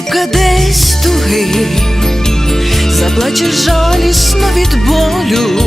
крізь туги, заплаче жалісно від болю,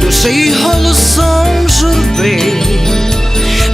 душею голосом журби,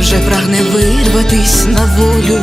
вже прагне вирватись на волю,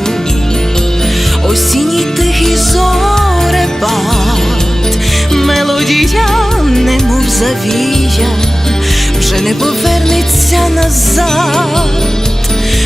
осінній тихий зорепад, мелодія, немов завія, вже не повернеться назад,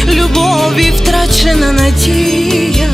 любові втрачена надія.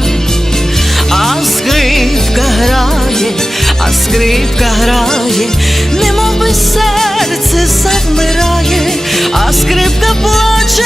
А скрипка грає, а скрипка грає, немов би серце завмирає, а скрипка плаче,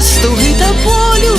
стуги та болю,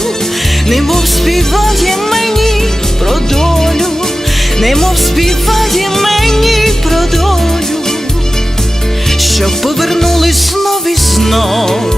немов співає мені про долю, немов співає мені про долю, щоб повернулись знов і знов,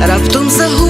раптом загублене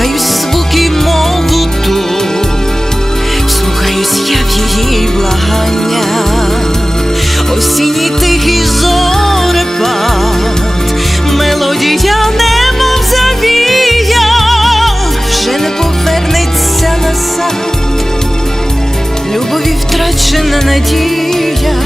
вслухаюсь звуки мову ту, вслухаюсь я в її благання, осінній тихий зорепад, мелодія немов завія, вже не повернеться назад. Любові втрачена надія,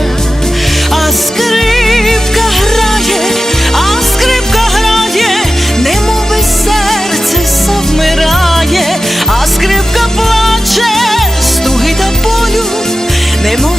а скрипка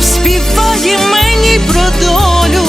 співає мені про долю,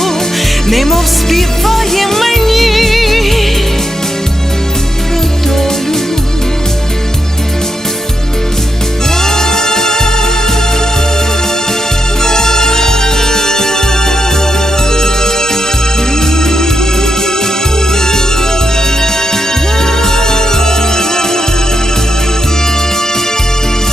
немов співає мені.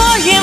for you.